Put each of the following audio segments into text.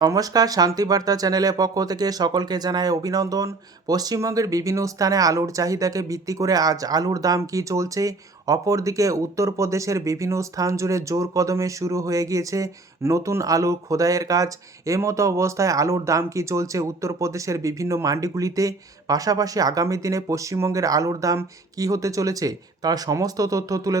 নমস্কার শান্তিবার্তা চ্যানেলের পক্ষ থেকে সকলকে জানায় অভিনন্দন। পশ্চিমবঙ্গের বিভিন্ন স্থানে আলুর চাহিদাকে ভিত্তি করে আজ আলুর দাম কি চলছে? অপরদিকে উত্তরপ্রদেশের বিভিন্ন স্থান জুড়ে জোর কদমে শুরু হয়ে গিয়েছে নতুন আলু খোদাইয়ের কাজ। এমতো অবস্থায় আলুর দাম কি চলছে উত্তরপ্রদেশের বিভিন্ন মান্ডিগুলিতে? পাশাপাশি আগামী দিনে পশ্চিমবঙ্গের আলুর দাম কি হতে চলেছে? তার সমস্ত তথ্য তুলে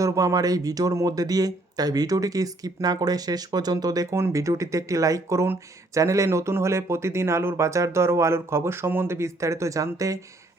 ধরবো আমার এই ভিডিওর মধ্যে দিয়ে। তাই ভিডিওটিকে স্কিপ না করে শেষ পর্যন্ত দেখুন। ভিডিওটিতে একটি লাইক করুন। চ্যানেলে নতুন হলে প্রতিদিন আলুর বাজার দর ও আলুর খবর সম্বন্ধে বিস্তারিত জানতে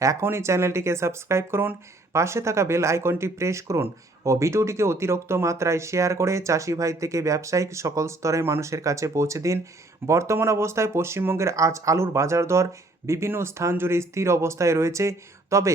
এখনই চ্যানেলটিকে সাবস্ক্রাইব করুন। পাশে থাকা বেল আইকনটি প্রেস করুন ও ভিডিওটিকে অতিরিক্ত মাত্রায় শেয়ার করে চাষি ভাই থেকে ব্যবসায়িক সকল স্তরের মানুষের কাছে পৌঁছে দিন। বর্তমান অবস্থায় পশ্চিমবঙ্গের আজ আলুর বাজার দর বিভিন্ন স্থান জুড়ে স্থির অবস্থায় রয়েছে। তবে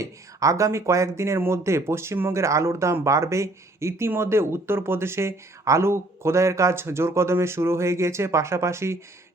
আগামী কয়েকদিনের মধ্যে পশ্চিমবঙ্গের আলুর দাম বাড়বে। ইতিমধ্যে উত্তরপ্রদেশে আলু খোদাইয়ের কাজ জোর কদমে শুরু হয়ে গিয়েছে। পাশাপাশি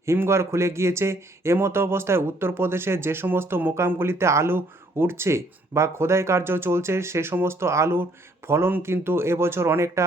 হিমঘর খুলে গিয়েছে। এমতো অবস্থায় উত্তরপ্রদেশের যে সমস্ত মোকামগুলিতে আলু উঠছে বা খোদাই কার্য চলছে, সে সমস্ত আলুর ফলন কিন্তু এবছর অনেকটা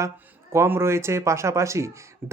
কম রয়েছে। পাশাপাশি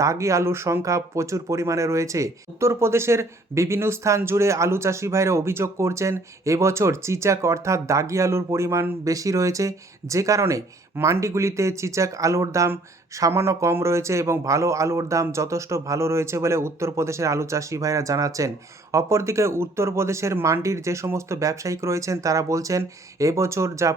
দাগি আলুর সংখ্যা প্রচুর পরিমাণে রয়েছে। উত্তরপ্রদেশের বিভিন্ন স্থান জুড়ে আলু চাষি ভাইরা অভিযোগ করছেন, এবছর চিচাক অর্থাৎ দাগি আলুর পরিমাণ বেশি রয়েছে। যে কারণে মান্ডিগুলিতে চিচাক আলুর দাম সামান্য কম রয়েছে এবং ভালো আলুর দাম যথেষ্ট ভালো রয়েছে বলে উত্তরপ্রদেশের আলু চাষি ভাইরা জানাচ্ছেন। অপরদিকে উত্তরপ্রদেশের মান্ডির যে সমস্ত ব্যবসায়িক রয়েছেন তারা বলছেন, এবছর যা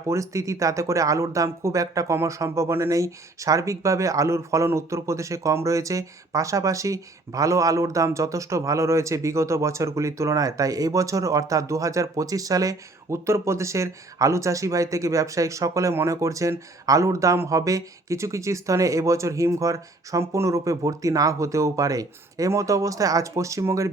পরিস্থিতি তাতে করে আলুর দাম খুব একটা কমার সম্ভাবনা নেই। সার্বিকভাবে আলুর ফলন উত্তরপ্রদেশে কম রয়েছে, পাশাপাশি ভালো আলুর দাম যথেষ্ট ভালো রয়েছে বিগত বছরগুলির তুলনায়। তাই এই বছর অর্থাৎ দু হাজার পঁচিশ সালে উত্তরপ্রদেশের আলু চাষি ভাই থেকে ব্যবসায়িক সকলে মনে করছেন, আলুর দাম হবে কিছু কিছু স্থানে এবছর হিমঘর সম্পূর্ণরূপে ভর্তি না হতেও পারে। এমতো অবস্থায় আজ পশ্চিমবঙ্গের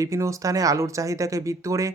বিভিন্ন স্থানে আলুর চাহিদাকে ভিত্তি করে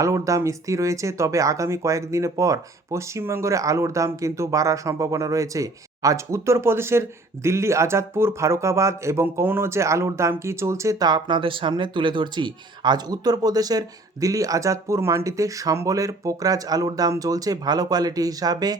আলুর দাম স্থির রয়েছে, তবে আগামী কয়েকদিন পর পশ্চিমবঙ্গের আলুর দাম কিন্তু বাড়ার সম্ভাবনা রয়েছে। আজ উত্তরপ্রদেশের দিল্লি, আজাদপুর, ফারুকাবাদ এবং কৌনজে আলুর দাম কী চলছে তা আপনাদের সামনে তুলে ধরছি। আজ উত্তরপ্রদেশের দিল্লি, আজাদপুর মান্ডিতে, সম্বলের পোকরাজ আলুর দাম চলছে ভালো কোয়ালিটি হিসাবে।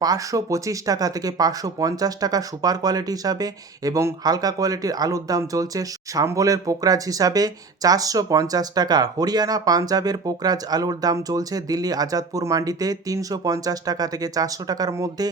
পাঁচশো পঁচিশ টাকা থেকে পাঁচশো পঞ্চাশ টাকা সুপার কোয়ালিটি হিসাবে এবং হালকা কোয়ালিটির আলুর দাম চলছে সাম্বলের পোকরাজ হিসাবে চারশো পঞ্চাশ টাকা। হরিয়ানা পাঞ্জাবের পোকরাজ আলুর দাম চলছে দিল্লি আজাদপুর মান্ডিতে তিনশো পঞ্চাশ টাকা থেকে চারশো টাকার মধ্যে।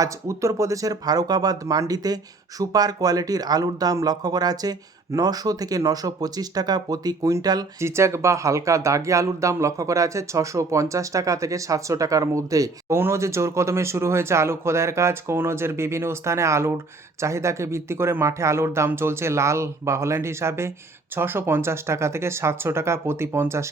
আজ উত্তরপ্রদেশের ফারুকাবাদ মান্ডিতে সুপার কোয়ালিটির আলুর দাম লক্ষ্য করা আছে। নশো থেকে নশো পঁচিশ টাকা প্রতি কুইন্টাল চিচাক বা হালকা দাগি আলুর দাম লক্ষ্য করা আছে ছশো পঞ্চাশ টাকা থেকে সাতশো টাকার মধ্যে। কৌনজে জোর কদমে শুরু হয়েছে আলু খোদাইয়ের কাজ। কৌনজের বিভিন্ন স্থানে আলুর চাহিদাকে ভিত্তি করে মাঠে আলুর দাম চলছে লাল বা হল্যান্ড হিসাবে। ছশো পঞ্চাশ টাকা থেকে সাতশো টাকা প্রতি পঞ্চাশ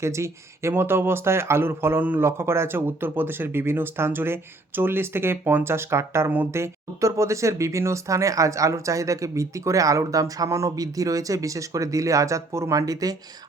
কেজি। এমতো অবস্থায় আলুর ফলন লক্ষ্য করা আছে উত্তরপ্রদেশের বিভিন্ন স্থান জুড়ে। চল্লিশ থেকে পঞ্চাশ কাট্টার মধ্যে। উত্তরপ্রদেশের বিভিন্ন স্থানে আজ আলুর চাহিদাকে ভিত্তি করে আলুর দাম সামান্য বৃদ্ধি রয়েছে বিশেষ করে দিল্লি আজাদপুর মান্ডিতে।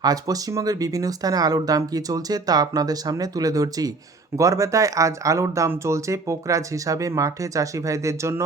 আজ পশ্চিমবঙ্গের বিভিন্ন স্থানে আলুর দাম কী চলছে তা আপনাদের সামনে তুলে ধরছি। গড়বেতায় আজ আলুর দাম চলছে পোকরাজ হিসাবে মাঠে চাষি ভাইদের জন্য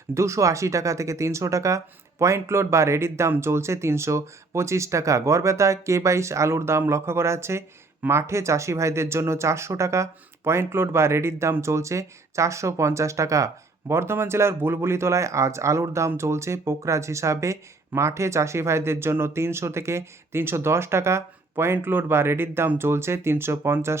দুশো আশি টাকা থেকে তিনশো টাকা। পয়েন্ট লোড বা রেডির দাম চলছে তিনশো পঁচিশ টাকা। গড়বেতায় কে বাইশ আলুর দাম লক্ষ্য করা আছে মাঠে চাষি ভাইদের জন্য চারশো টাকা। পয়েন্ট লোড বা রেডির দাম চলছে চারশো পঞ্চাশ টাকা। বর্ধমান জেলার বুলবুলিতলায় আজ আলুর দাম চলছে পোকরাজ হিসাবে মাঠে চাষি ভাইদের জন্য তিনশো থেকে তিনশো দশ টাকা, পয়েন্ট লোড বা রেডির দাম চলছে তিনশো পঞ্চাশ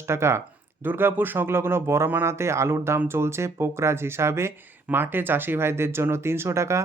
টাকা। দুর্গাপুর সংলগ্ন বড়মানাতে আলুর দাম চলছে পোকরাজ হিসাবে। মাঠে চাষি ভাইদের জন্য তিনশো টাকা,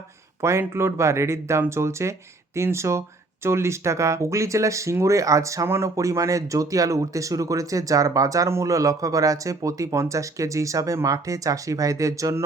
পয়েন্ট লোড বা রেডির দাম চলছে তিনশো চল্লিশ টাকা। হুগলি জেলার সিঙ্গুরে আজ সামান্য পরিমাণে জ্যোতি আলু উঠতে শুরু করেছে, যার বাজার মূল্য লক্ষ্য করা আছে প্রতি পঞ্চাশ কেজি হিসাবে মাঠে চাষি ভাইদের জন্য।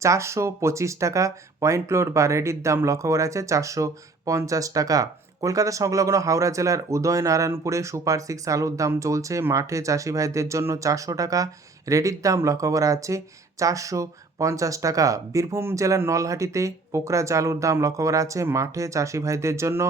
চারশো পঁচিশ টাকা। পয়েন্ট লোড বা রেডির দাম লক্ষ্য করা আছে চারশো পঞ্চাশ টাকা। কলকাতা সংলগ্ন হাওড়া জেলার উদয়নারায়ণপুরে সুপার সিক্স আলুর দাম চলছে। মাঠে চাষি ভাইদের জন্য চারশো টাকা। রেডির দাম লক্ষ্য করা আছে চারশো পঞ্চাশ টাকা। বীরভূম জেলার নলহাটিতে পোকরাজ চালুর দাম লক্ষ্য করা আছে। মাঠে চাষি ভাইদের জন্য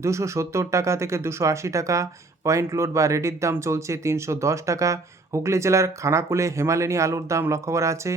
দুশো সত্তর টাকা থেকে দুশো আশি টাকা। পয়েন্ট লোড বা রেডির দাম চলছে তিনশো দশ টাকা। হুগলি জেলার খানাকুলে হেমালিনী আলুর দাম লক্ষ্য করা আছে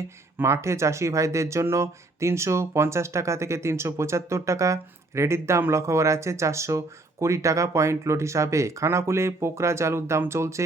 মাঠে চাষি ভাইদের জন্য তিনশো পঞ্চাশ টাকা থেকে তিনশো পঁচাত্তর টাকা। রেডির দাম লক্ষ্য করা আছে চারশো কুড়ি টাকা পয়েন্ট লোড হিসাবে। খানাকুলে পোকরাজ আলুর দাম চলছে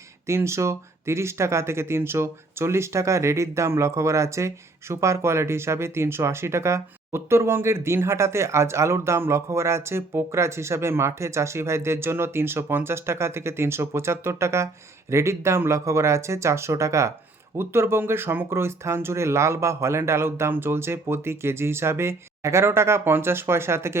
তিনশো তিরিশ টাকা থেকে তিনশো চল্লিশ টাকা। রেডির দাম লক্ষ্য করা আছে সুপার কোয়ালিটি হিসাবে তিনশো আশি টাকা। উত্তরবঙ্গের দিনহাটাতে আজ আলুর দাম লক্ষ্য করা আছে পোকরাজ হিসাবে মাঠে চাষি ভাইদের জন্য তিনশো পঞ্চাশ টাকা থেকে তিনশো পঁচাত্তর টাকা। রেডির দাম লক্ষ্য করা আছে চারশো টাকা। উত্তরবঙ্গের সমগ্র স্থান জুড়ে লাল বা হল্যান্ড আলুর দাম চলছে প্রতি কেজি হিসাবে এগারো টাকা পঞ্চাশ পয়সা থেকে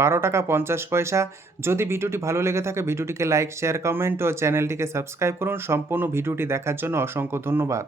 বারো টাকা পঞ্চাশ পয়সা। যদি ভিডিওটি ভালো লেগে থাকে, ভিডিওটিকে লাইক শেয়ার কমেন্ট ও চ্যানেলটিকে সাবস্ক্রাইব করুন। সম্পূর্ণ ভিডিওটি দেখার জন্য অসংখ্য ধন্যবাদ।